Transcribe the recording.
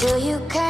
Do you care?